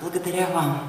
благодаря вам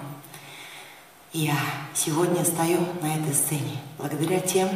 я сегодня стою на этой сцене. Благодаря тем,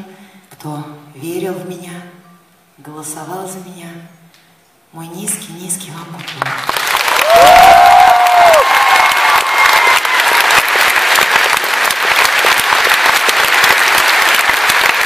кто верил в меня, голосовал за меня. Мой низкий-низкий вам поклон.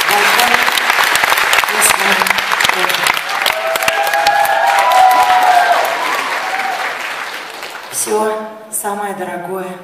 Большой я с вами тоже. Все самое дорогое,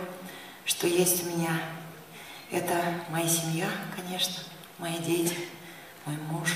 что есть у меня, это моя семья, конечно, мои дети, мой муж,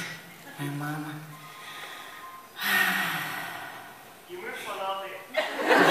моя мама.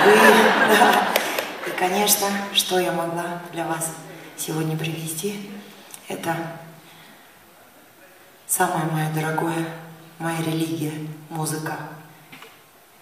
Вы, да. И, конечно, что я могла для вас сегодня привести, это самое мое дорогое, моя религия, музыка.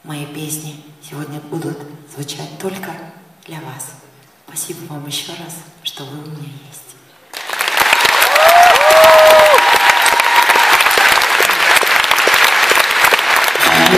Мои песни сегодня будут звучать только для вас. Спасибо вам еще раз, что вы у меня есть.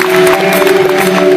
Thank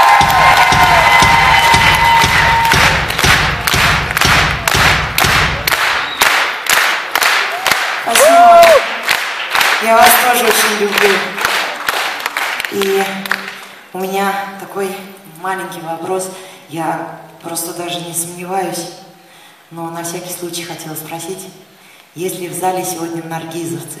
наргизовцы?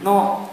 Но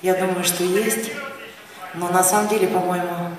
я думаю, что есть. Но на самом деле, по-моему,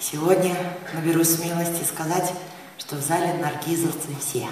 сегодня наберу смелости сказать, что в зале наргизовцы все.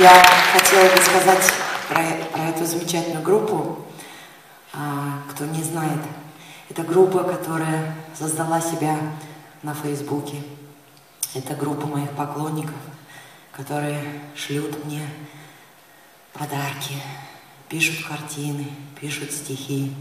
Я хотела бы сказать про, про эту замечательную группу, кто не знает. Это группа, которая создала себя на Фейсбуке. Это группа моих поклонников, которые шлют мне подарки, пишут картины, пишут стихи,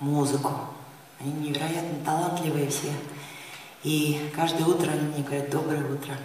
музыку. Они невероятно талантливые все. И каждое утро они мне говорят «Доброе утро».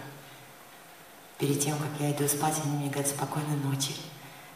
Перед тем, как я иду спать, они мне говорят «Спокойной ночи».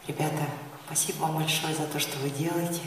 Ребята, спасибо вам большое за то, что вы делаете,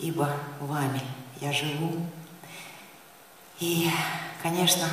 ибо вами я живу. И, конечно,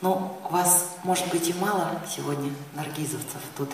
ну, вас, может быть, и мало сегодня, наргизовцев тут,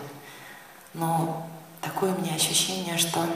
но такое у меня ощущение, что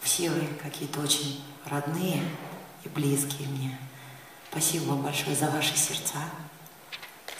все вы какие-то очень родные и близкие мне. Спасибо вам большое за ваши сердца,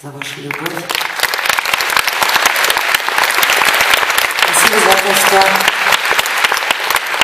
за вашу любовь. Спасибо за то, что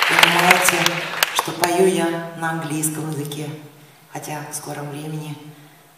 понимаете, что пою я на английском языке, хотя в скором времени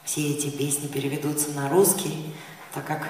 все эти песни переведутся на русский, так как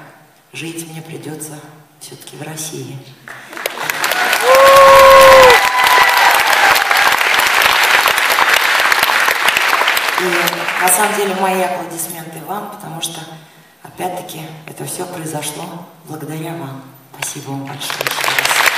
жить мне придется все-таки в России. И на самом деле мои аплодисменты вам, потому что, опять-таки, это все произошло благодаря вам. Спасибо вам большое.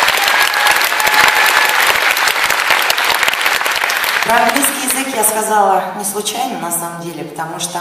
Про английский язык я сказала не случайно, на самом деле, потому что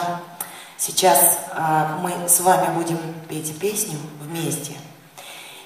сейчас э, мы с вами будем петь песню вместе.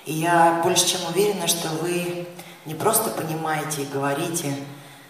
И я больше чем уверена, что вы не просто понимаете и говорите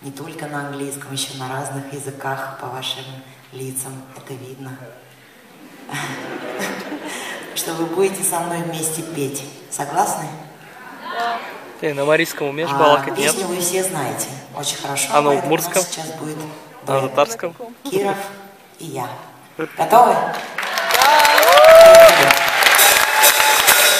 не только на английском, еще на разных языках по вашим лицам. Это видно. Что вы будете со мной вместе петь. Согласны? Ты на марийском умеешь балакать, а, Песню вы все знаете очень хорошо. А ну, в Мурском? Сейчас будет на татарском? Киров и я. Готовы?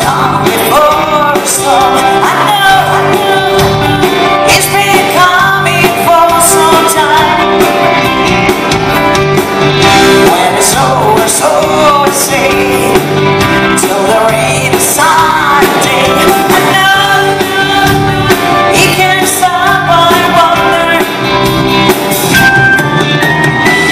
say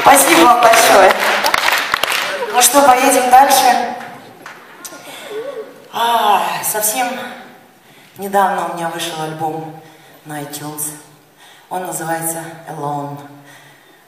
Спасибо вам большое. Ну что, поедем дальше. А, совсем недавно у меня вышел альбом на iTunes. Он называется Alone.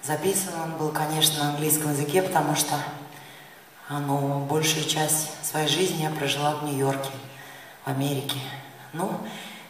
Записан он был, конечно, на английском языке, потому что ну, большую часть своей жизни я прожила в Нью-Йорке, в Америке. Ну,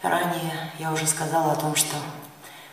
ранее я уже сказала о том, что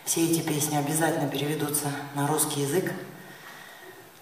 все эти песни обязательно переведутся на русский язык,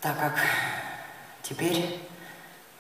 так как теперь,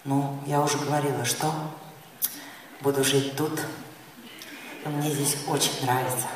ну, я уже говорила, что буду жить тут, и мне здесь очень нравится.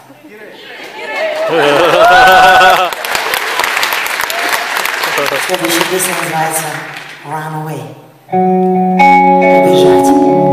Следующая песня называется Run Away. Убежать.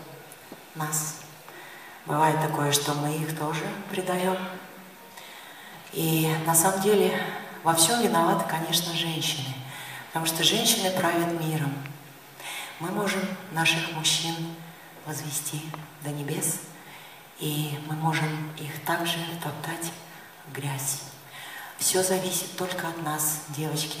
Девочки.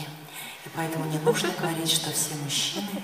И поэтому не нужно говорить, что все мужчины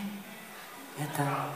это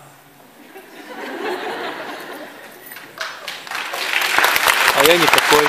А я не такой.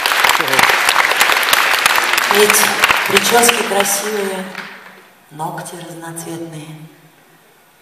Ведь прически красивые, ногти разноцветные,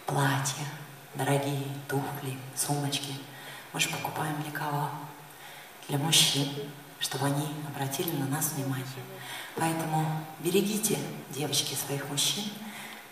платья, дорогие туфли, сумочки. Мы же покупаем для кого? Для мужчин, чтобы они обратили на нас внимание. Поэтому берегите, девочки, своих мужчин,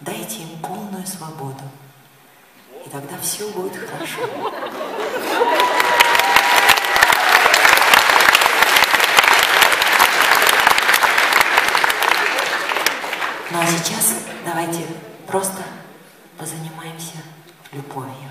дайте им полную свободу. И тогда все будет хорошо. Ну а сейчас давайте просто позанимаемся любовью.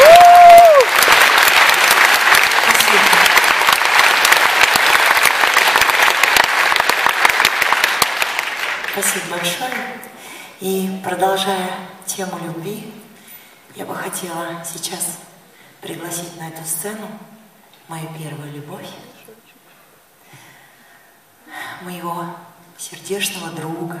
сердечного друга,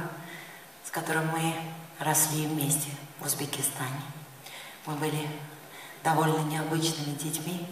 с которым мы росли вместе в Узбекистане. Мы были довольно необычными детьми.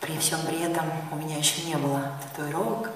При всем при этом у меня еще не было татуировок.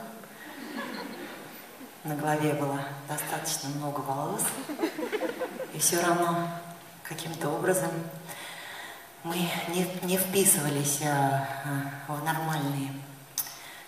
На голове было достаточно много волос. И все равно каким-то образом мы не, не вписывались а, а, в нормальные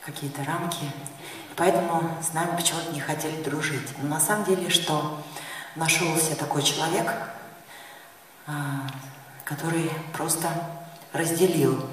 какие-то рамки. Поэтому с нами почему-то не хотели дружить. Но на самом деле, что нашелся такой человек, а, который просто разделил.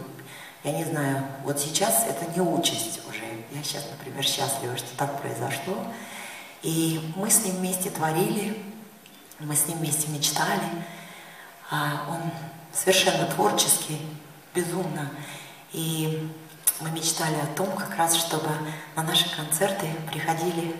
Я не знаю, вот сейчас это не участь уже. Я сейчас, например, счастлива, что так произошло. И мы с ним вместе творили, мы с ним вместе мечтали. А он совершенно творческий, безумно. И мы мечтали о том, как раз, чтобы на наши концерты приходили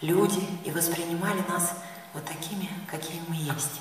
люди и воспринимали нас вот такими, какими мы есть.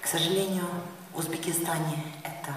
К сожалению, в Узбекистане это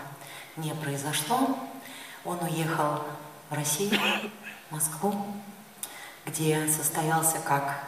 не произошло. Он уехал в Россию, в Москву, где состоялся как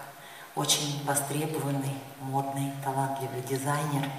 очень востребованный, модный, талантливый дизайнер,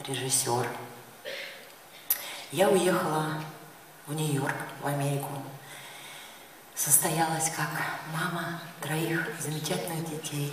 режиссер. Я уехала в Нью-Йорк, в Америку. Состоялась как мама троих замечательных детей.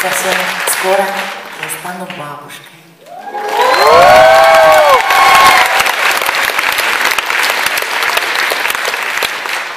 Совсем скоро я стану бабушкой.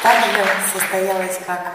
Также состоялась как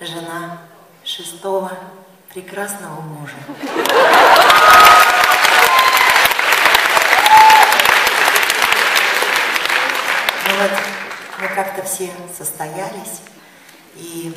жена шестого прекрасного мужа. Ну вот, мы как-то все состоялись, и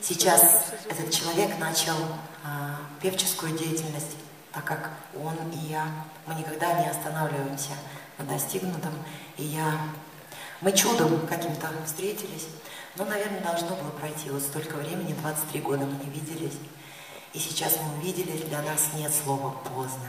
сейчас этот человек начал а, певческую деятельность, так как он и я, мы никогда не останавливаемся на достигнутом, и я мы чудом каким-то встретились, но, наверное, должно было пройти вот столько времени, 23 года мы не виделись. И сейчас мы увиделись, для нас нет слова «поздно».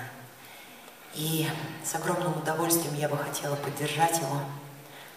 И с огромным удовольствием я бы хотела поддержать его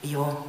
в его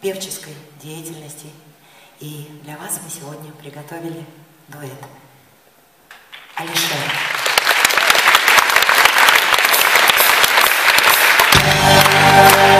певческой деятельности. И для вас мы сегодня приготовили дуэт. Алишер. споем вам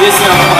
песню про Турцию,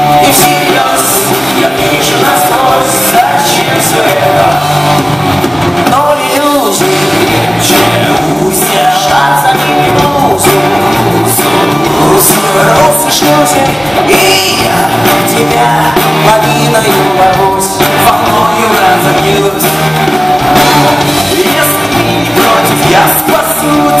Если ты не против, я спасу тебя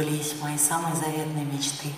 сбылись мои самые заветные мечты.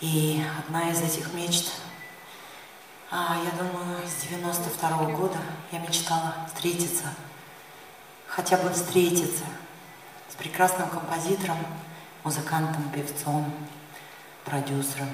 И одна из этих мечт, а, я думаю, с 92 -го года я мечтала встретиться, хотя бы встретиться с прекрасным композитором, музыкантом, певцом, продюсером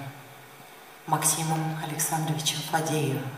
Максимом Александровичем Фадеевым.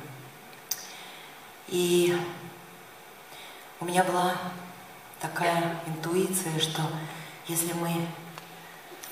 И у меня была такая интуиция, что если мы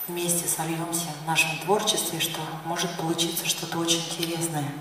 вместе сольемся в нашем творчестве, что может получиться что-то очень интересное.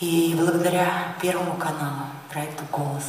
И благодаря Первому каналу, проекту «Голос»,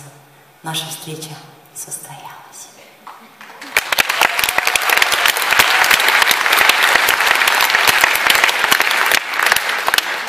наша встреча состоялась.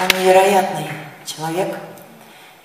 Он невероятный человек,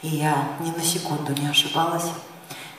и я ни на секунду не ошибалась.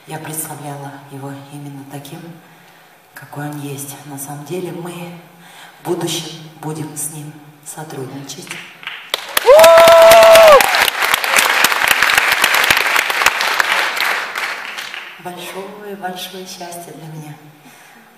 Я представляла его именно таким, какой он есть. На самом деле мы в будущем будем с ним сотрудничать. Большое-большое счастье для меня.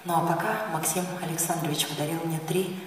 Ну а пока Максим Александрович подарил мне три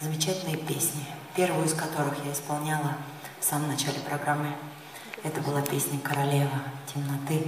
замечательные песни, первую из которых я исполняла в самом начале программы. Это была песня «Королева темноты».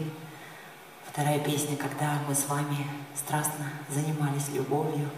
Вторая песня, когда мы с вами страстно занимались любовью,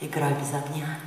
игра без огня.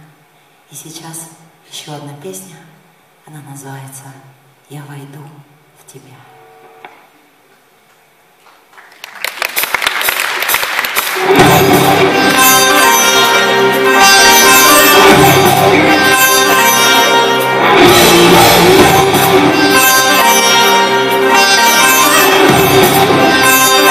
И сейчас еще одна песня, она называется «Я войду в тебя».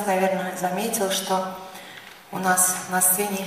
Вас, наверное, заметил, что у нас на сцене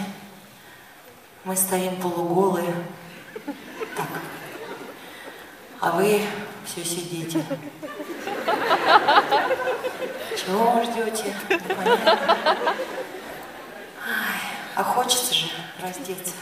мы стоим полуголые. Так. А вы все сидите. Чего ждете? А хочется же раздеться.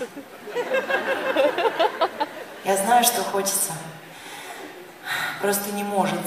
Я знаю, что хочется. Просто не может.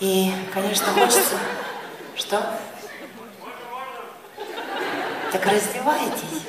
И, конечно, хочется... Что? Так раздевайтесь.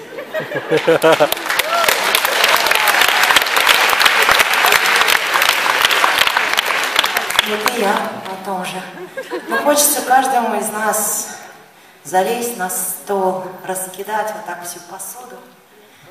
Вот и я о том же. Но хочется каждому из нас залезть на стол, раскидать вот так всю посуду,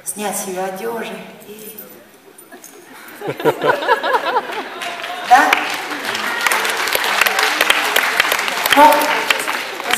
снять себе одежи и... Да? Ну,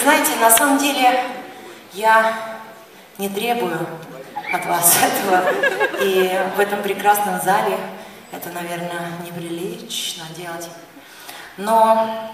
знаете, на самом деле я не требую от вас этого. И в этом прекрасном зале это, наверное, неприлично делать. Но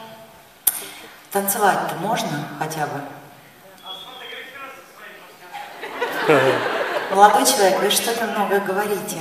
танцевать-то можно хотя бы? Молодой человек, вы что-то много говорите.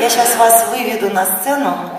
Я сейчас вас выведу на сцену.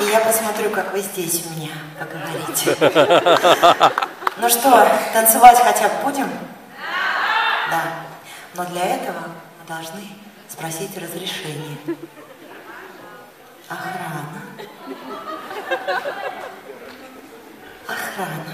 И я посмотрю, как вы здесь у меня поговорите. Ну что, танцевать хотя бы будем? Да. Но для этого мы должны спросить разрешение. Охрана. Охрана.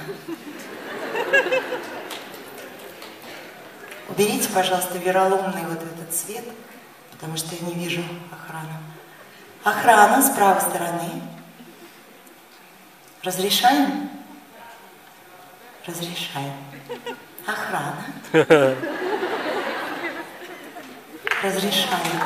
Уберите, пожалуйста, вероломный вот этот цвет, потому что я не вижу охрану. Охрана с правой стороны. Разрешаем? Разрешаем. Охрана. Разрешаем.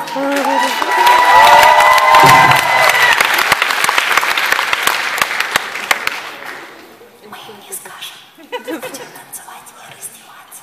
Мы им не скажем. Будем танцевать и раздеваться.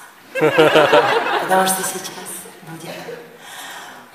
Потому что сейчас будет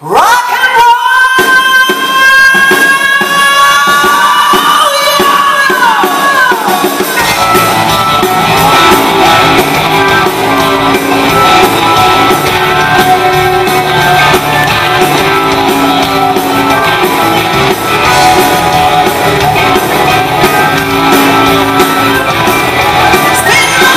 рок-н-ролл!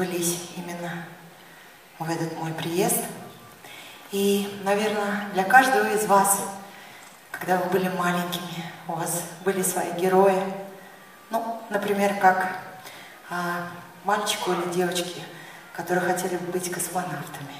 Сбылись именно в этот мой приезд. И, наверное, для каждого из вас, когда вы были маленькими, у вас были свои герои, ну, например, как а, мальчику или девочке, которые хотели быть космонавтами.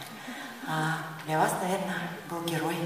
А для вас, наверное, был герой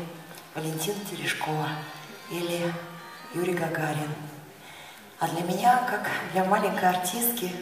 Валентина Терешкова или Юрий Гагарин. А для меня, как для маленькой артистки,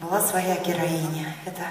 была своя героиня. Это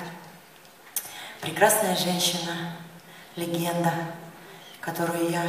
прекрасная женщина, легенда, которую я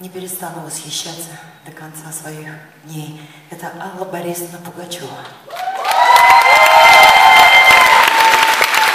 не перестану восхищаться до конца своих дней. Это Алла Борисовна Пугачева.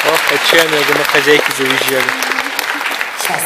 Ох, отчаянные домохозяйки завизжали. Сейчас,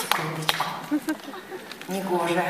секундочку. Негоже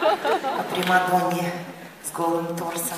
о Примадонне с голым торсом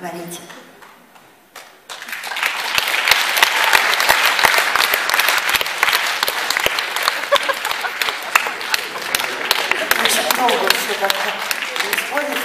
говорить. Очень долго все как-то происходит.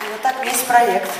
И вот так весь проект.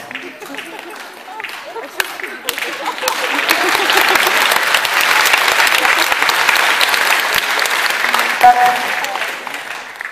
Так,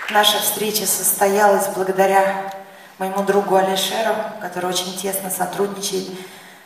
наша встреча состоялась благодаря моему другу Алишеру, который очень тесно сотрудничает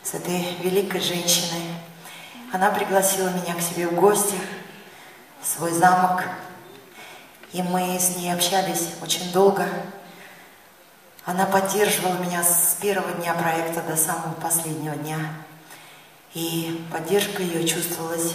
с этой великой женщиной. Она пригласила меня к себе в гости, в свой замок, и мы с ней общались очень долго. Она поддерживала меня с первого дня проекта до самого последнего дня. И поддержка ее чувствовалась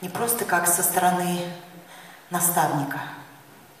не просто как со стороны наставника,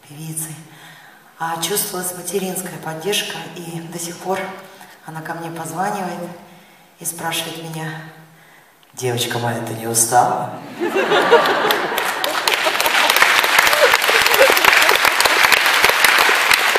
певицы, а чувствовалась материнская поддержка, и до сих пор она ко мне позванивает и спрашивает меня, девочка моя, ты не устала?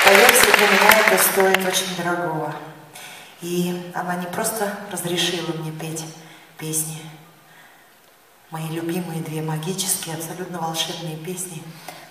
Поверьте, для меня это стоит очень дорогого. И она не просто разрешила мне петь песни, мои любимые две магические, абсолютно волшебные песни.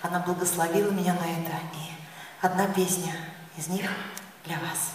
Она благословила меня на это. И одна песня из них для вас.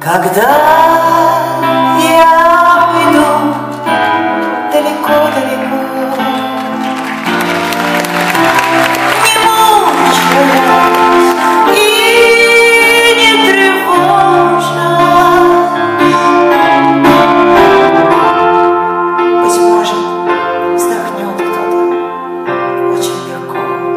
Когда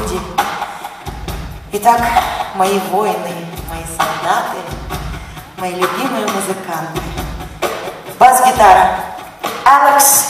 люди. Итак, мои воины, мои солдаты, мои любимые музыканты. Бас-гитара Алекс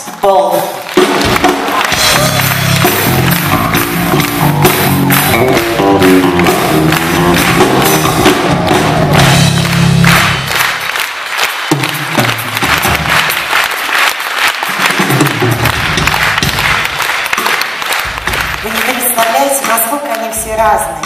разные.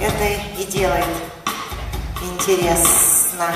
Это и делает интересно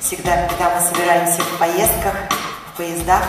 всегда, когда мы собираемся в поездках, в поездах,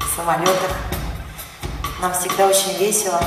в самолетах. Нам всегда очень весело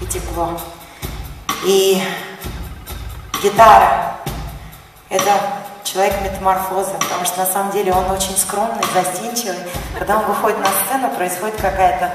и тепло. И гитара – это человек метаморфоза, потому что на самом деле он очень скромный, застенчивый. Когда он выходит на сцену, происходит какая-то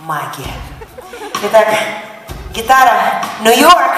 магия. Итак, гитара Нью-Йорк.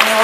У него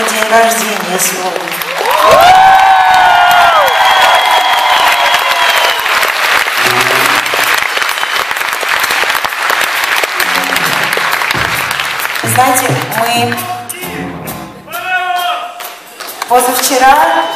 позавчера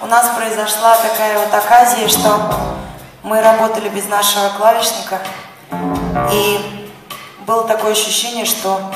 у нас произошла такая вот оказия, что мы работали без нашего клавишника, и было такое ощущение, что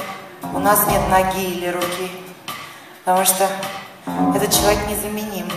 у нас нет ноги или руки, потому что этот человек незаменим.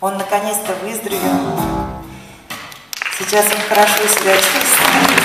Он наконец-то выздоровел. Сейчас он хорошо себя чувствует.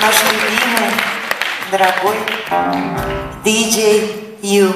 Наш любимый, дорогой DJ Ю.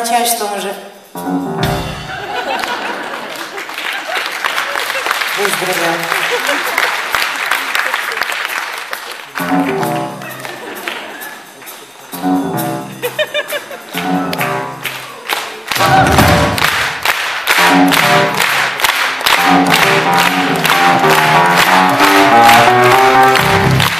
Означает, что он уже выздоровел.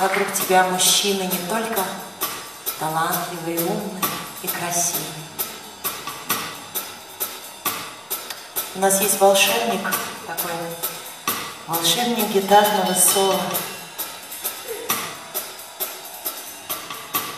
Вокруг тебя мужчины не только талантливые, умные и красивые. У нас есть волшебник такой, волшебник гитарного соло,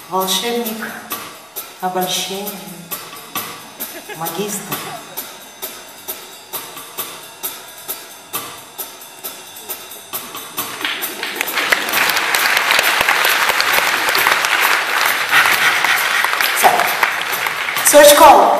волшебник обольщения, магистр. George Collor.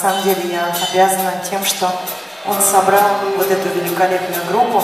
Самом деле я обязана тем, что он собрал вот эту великолепную группу.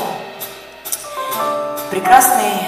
Прекрасный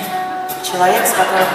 человек, с которым...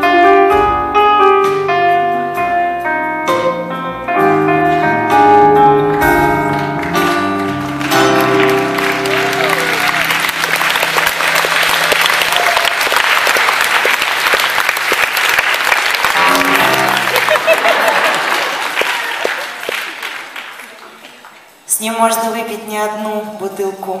бутылку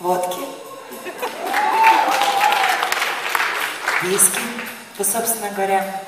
водки, виски, да, собственно говоря,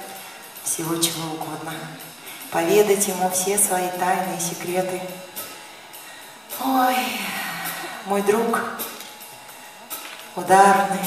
всего чего угодно. Поведать ему все свои тайны и секреты. Ой, мой друг, ударный,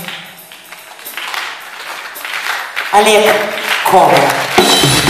Олег Коваль.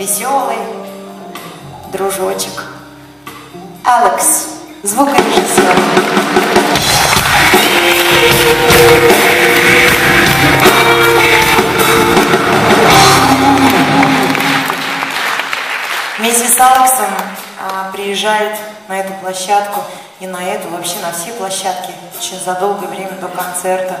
До концерта.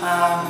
А,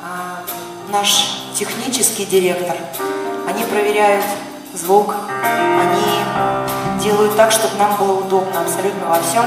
а, наш технический директор, они проверяют звук, они делают так, чтобы нам было удобно абсолютно во всем,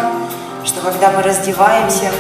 что когда мы раздеваемся,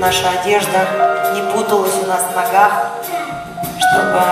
наша одежда не путалась у нас в ногах, чтобы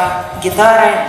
гитары,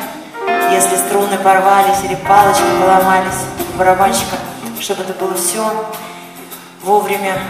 если струны порвались или палочки поломались у барабанщика, чтобы это было все вовремя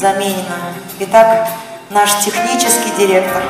Заменина. Итак, наш технический директор,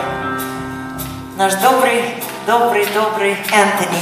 наш добрый, добрый, добрый Энтони.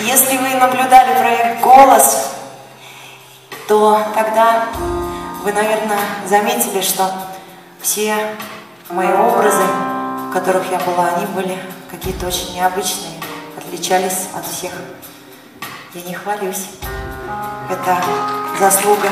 Если вы наблюдали проект «Голос», то тогда вы, наверное, заметили, что все мои образы, в которых я была, они были какие-то очень необычные, отличались от всех. Я не хвалюсь. Это заслуга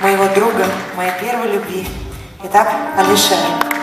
моего друга, моей первой любви. Итак, Алишер.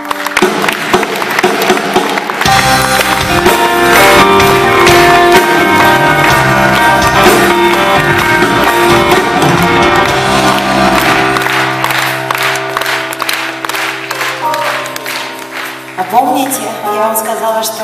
А помните, я вам сказала, что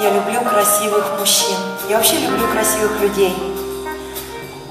я люблю красивых мужчин. Я вообще люблю красивых людей.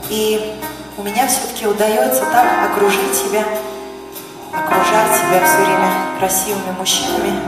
И у меня все-таки удается так окружить себя, окружать себя все время красивыми мужчинами.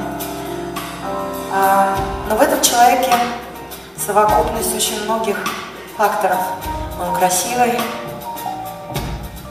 А, но в этом человеке совокупность очень многих факторов. Он красивый,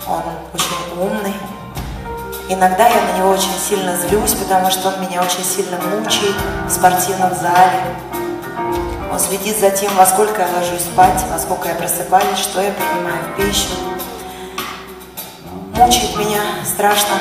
он очень умный. Иногда я на него очень сильно злюсь, потому что он меня очень сильно мучает в спортивном зале. Он следит за тем, во сколько я ложусь спать, во сколько я просыпаюсь, что я принимаю в пищу. Мучает меня страшно.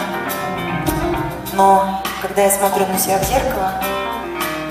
Но когда я смотрю на себя в зеркало,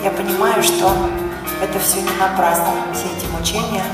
я понимаю, что это все не напрасно, все эти мучения.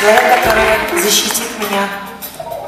Человек, который защитит меня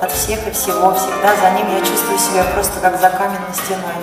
от всех и всего, всегда за ним я чувствую себя просто как за каменной стеной.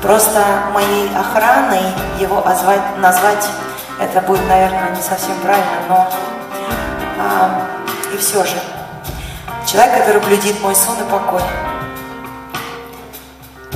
Просто моей охраной его озвать, назвать, это будет, наверное, не совсем правильно, но а, и все же. Человек, который блюдит мой сон и покой.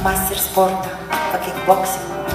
Мастер спорта по кикбоксингу.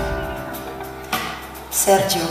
Серджио.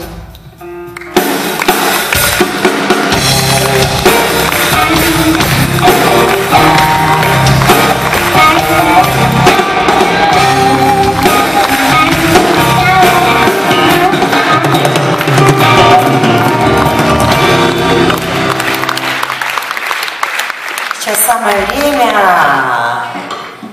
Сейчас самое время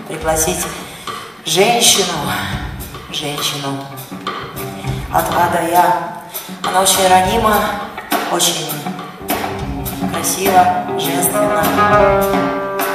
пригласить женщину, женщину от А Я. Она очень ранима, очень красиво, женственно,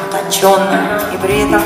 утонченно. И при этом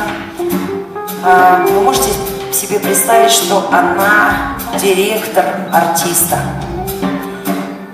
вы можете себе представить, что она директор артиста.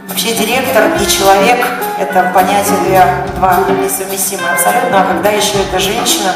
Вообще директор и человек – это понятие две, два несовместимые абсолютно. А когда еще это женщина,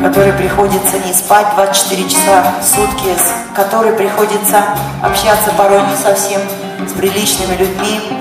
которой приходится не спать 24 часа в сутки, с которой приходится общаться порой не совсем с приличными людьми,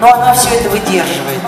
но она все это выдерживает.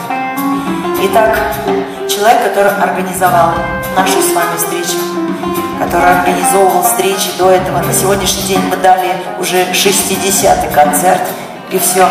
Итак, человек, который организовал нашу с вами встречу, который организовывал встречи до этого, на сегодняшний день мы дали уже 60-й концерт, и все.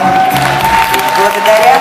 Благодаря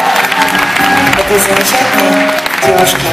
этой замечательной девушке,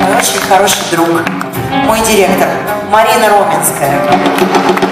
мой очень хороший друг, мой директор Марина Роменская.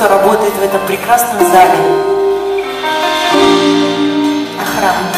Кто работает в этом прекрасном зале. Охрана,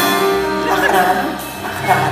охрана, охрана.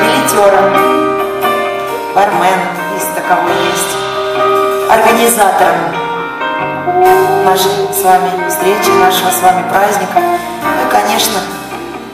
Билетерам, бармен, если таковой есть, организаторам нашей с вами встречи, нашего с вами праздника. Ну и, конечно,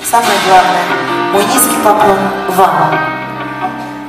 самое главное, мой низкий поклон вам.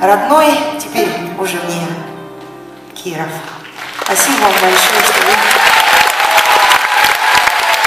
Родной теперь уже мне Киров. Спасибо вам большое, что вы...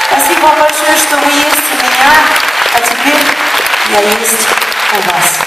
Спасибо вам большое, что вы есть у меня, а теперь я есть у вас.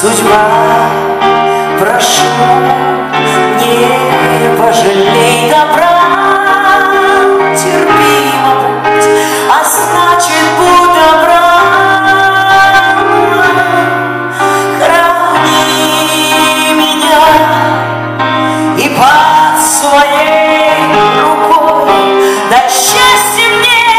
Судьба,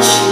gente.